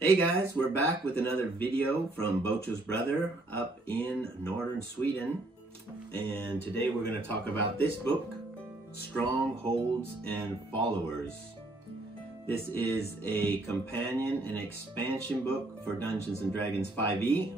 Hey guys, we're back with another video from Bocho's brother up in northern Sweden. And today we're going to talk about this book, Strongholds and Followers. This is a companion and expansion book for Dungeons & Dragons 5e.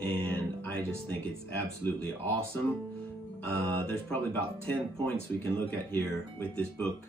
And I just think it's absolutely awesome. Uh, there's probably about 10 points we can look at here with this book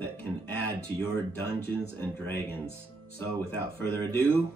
that can add to your Dungeons & Dragons. So without further ado,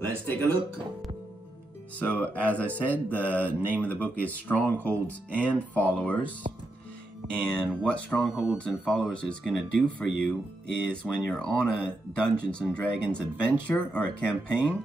let's take a look. So as I said, the name of the book is Strongholds and Followers. And what Strongholds and Followers is going to do for you is when you're on a Dungeons and Dragons adventure or a campaign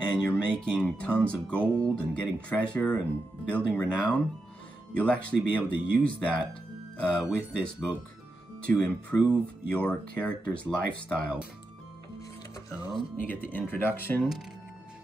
and you're making tons of gold and getting treasure and building renown, you'll actually be able to use that uh, with this book to improve your character's lifestyle. Um, you get the introduction.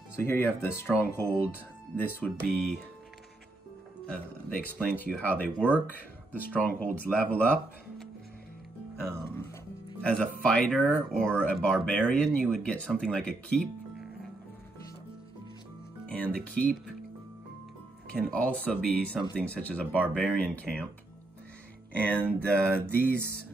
So here you have the stronghold. This would be, uh, they explain to you how they work. The strongholds level up. Um, as a fighter or a barbarian, you would get something like a keep. And the keep can also be something such as a barbarian camp. And uh, these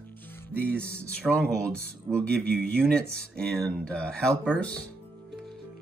these strongholds will give you units and uh, helpers.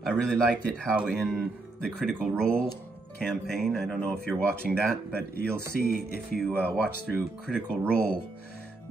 I really liked it how in the Critical Role campaign, I don't know if you're watching that, but you'll see if you uh, watch through Critical Role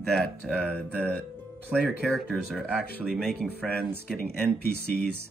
that uh, the player characters are actually making friends, getting NPCs,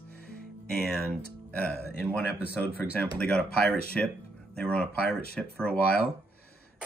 and uh, in one episode, for example, they got a pirate ship. They were on a pirate ship for a while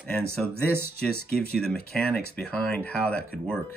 and so this just gives you the mechanics behind how that could work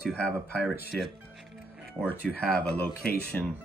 to have a pirate ship or to have a location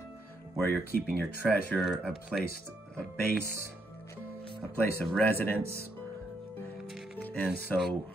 where you're keeping your treasure, a place, a base, a place of residence. And so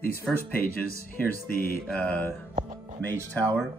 these first pages, here's the uh, Mage Tower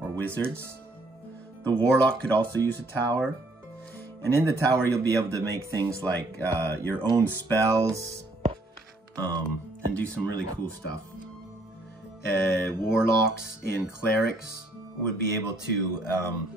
or Wizards. The Warlock could also use a tower. And in the tower, you'll be able to make things like uh, your own spells um, and do some really cool stuff. Uh, warlocks and clerics would be able to um,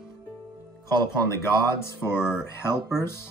call upon the gods for helpers,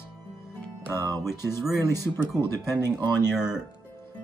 uh, which is really super cool. Depending on your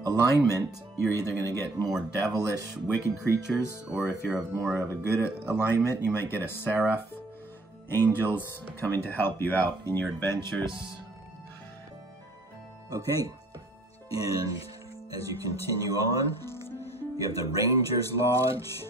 alignment, you're either going to get more devilish, wicked creatures, or if you're of more of a good alignment, you might get a seraph angels coming to help you out in your adventures. Okay, and as you continue on, you have the Ranger's Lodge,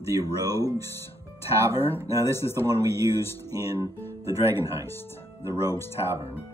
the Rogues Tavern. Now this is the one we used in the Dragon Heist, the Rogues Tavern.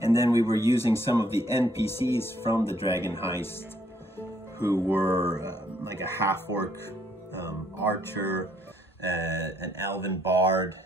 And then we were using some of the NPCs from the Dragon Heist who were uh, like a half-orc um, archer, uh, an elven bard,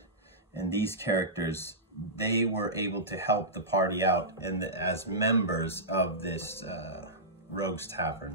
and these characters, they were able to help the party out and as members of this uh, Rogues Tavern.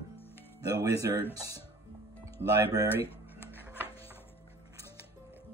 The Wizards Library.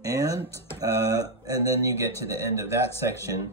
And, uh, and then you get to the end of that section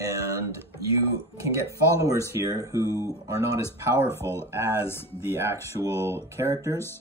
and you can get followers here who are not as powerful as the actual characters,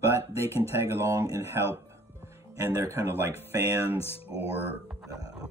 but they can tag along and help and they're kind of like fans or uh,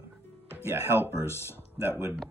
yeah helpers that would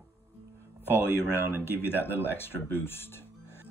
follow you around and give you that little extra boost.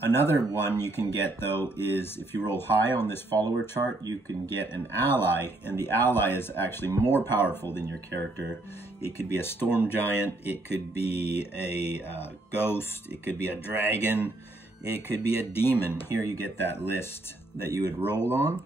Another one you can get though is if you roll high on this follower chart, you can get an ally and the ally is actually more powerful than your character. It could be a storm giant, it could be a uh, ghost, it could be a dragon, it could be a demon. Here you get that list that you would roll on.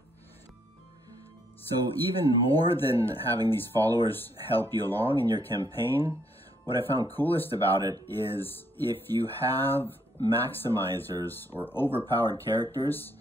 So even more than having these followers help you along in your campaign, what I found coolest about it is if you have maximizers or overpowered characters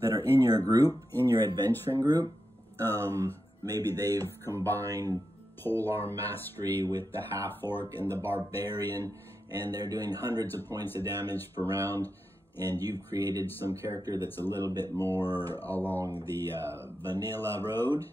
that are in your group, in your adventuring group, um, maybe they've combined polearm mastery with the half-orc and the barbarian, and they're doing hundreds of points of damage per round and you've created some character that's a little bit more along the uh, vanilla road,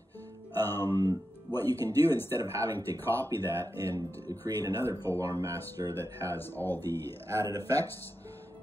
um, what you can do instead of having to copy that and create another polearm master that has all the added effects,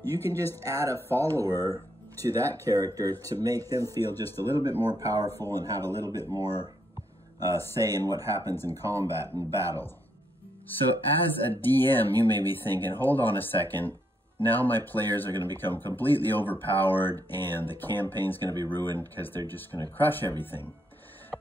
you can just add a follower to that character to make them feel just a little bit more powerful and have a little bit more uh, say in what happens in combat and battle. So as a DM, you may be thinking, hold on a second, now my players are going to become completely overpowered and the campaign's going to be ruined because they're just going to crush everything.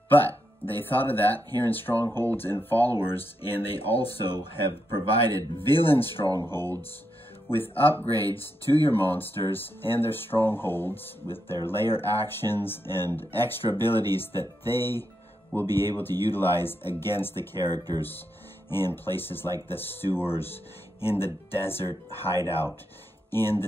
But they thought of that here in Strongholds and Followers, and they also have provided villain strongholds with upgrades to your monsters and their strongholds with their lair actions and extra abilities that they will be able to utilize against the characters in places like the sewers, in the desert hideout, in the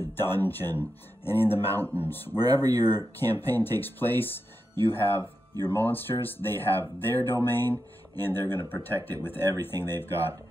dungeon, and in the mountains. Wherever your campaign takes place, you have your monsters, they have their domain, and they're going to protect it with everything they've got.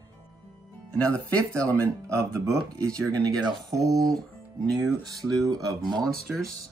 And now the fifth element of the book is you're going to get a whole new slew of monsters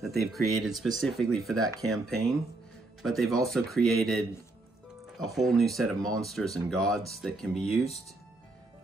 that they've created specifically for that campaign. But they've also created a whole new set of monsters and gods that can be used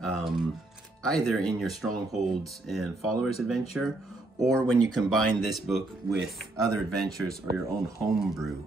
um, either in your Strongholds and Followers adventure or when you combine this book with other adventures or your own homebrew.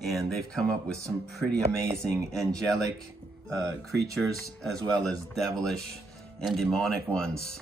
And they've come up with some pretty amazing angelic uh, creatures as well as devilish and demonic ones.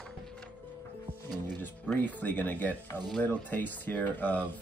And you're just briefly gonna get a little taste here of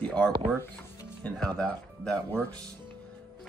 the artwork and how that, that works.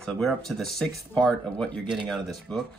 So we're up to the sixth part of what you're getting out of this book.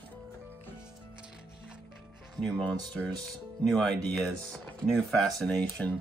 New monsters, new ideas, new fascination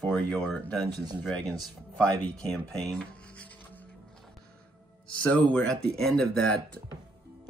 for your Dungeons & Dragons 5e campaign. So we're at the end of that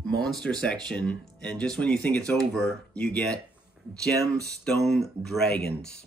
monster section, and just when you think it's over, you get gemstone dragons.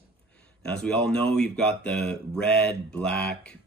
Now, as we all know, you've got the red, black,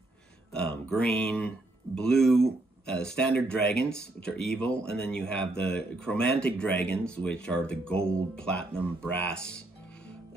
um, green, blue uh, standard dragons, which are evil, and then you have the chromatic dragons, which are the gold, platinum, brass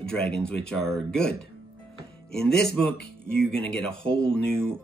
dragons, which are good. In this book, you're going to get a whole new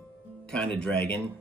kind of dragon.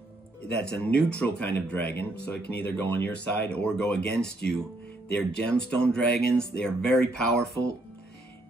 That's a neutral kind of dragon, so it can either go on your side or go against you. They're gemstone dragons. They are very powerful.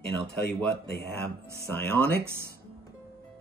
And I'll tell you what, they have psionics.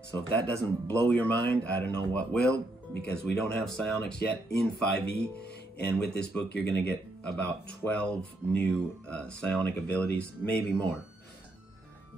So if that doesn't blow your mind, I don't know what will because we don't have psionics yet in 5e. And with this book, you're going to get about 12 new uh, psionic abilities, maybe more.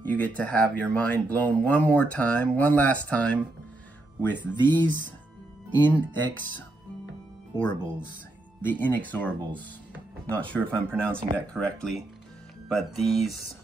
You get to have your mind blown one more time, one last time, with these inexorables. The inexorables. Not sure if I'm pronouncing that correctly, but these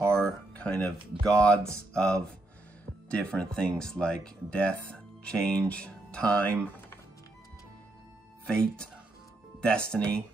are kind of gods of different things like death, change, time, fate, destiny,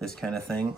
this kind of thing.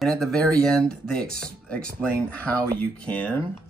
And at the very end, they ex explain how you can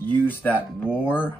use that war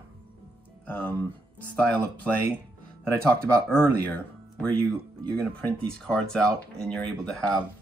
um, style of play that I talked about earlier, where you, you're gonna print these cards out and you're able to have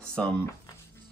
some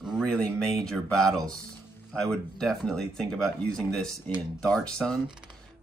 really major battles. I would definitely think about using this in Dark Sun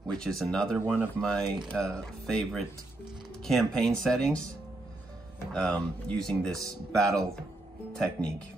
which is another one of my uh, favorite campaign settings um, using this battle technique.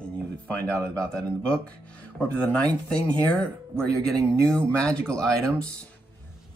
And you would find out about that in the book. We're up to the ninth thing here, where you're getting new magical items,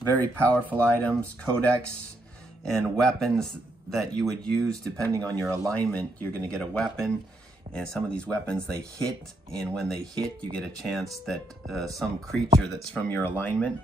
very powerful items, codex, and weapons that you would use depending on your alignment. You're gonna get a weapon, and some of these weapons, they hit, and when they hit, you get a chance that uh, some creature that's from your alignment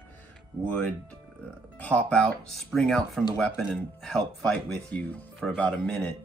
would uh, pop out, spring out from the weapon and help fight with you for about a minute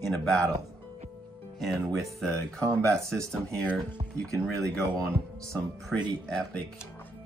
in a battle. And with the combat system here, you can really go on some pretty epic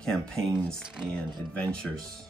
campaigns and adventures.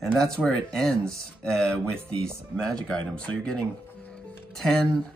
And that's where it ends uh, with these magic items. So you're getting 10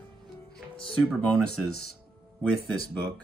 super bonuses with this book.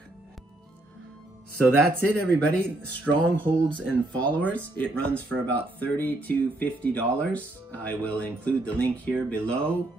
So that's it, everybody. Strongholds and followers. It runs for about 30 to $50. I will include the link here below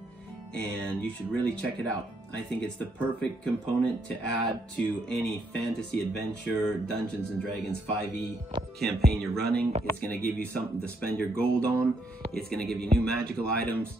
and you should really check it out. I think it's the perfect component to add to any fantasy adventure Dungeons and Dragons 5e campaign you're running. It's going to give you something to spend your gold on. It's going to give you new magical items,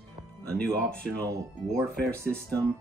a new optional warfare system,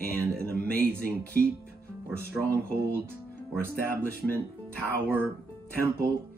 and an amazing keep or stronghold or establishment tower, temple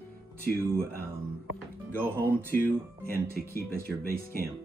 to um, go home to and to keep as your base camp.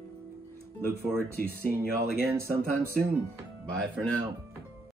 Look forward to seeing y'all again sometime soon. Bye for now.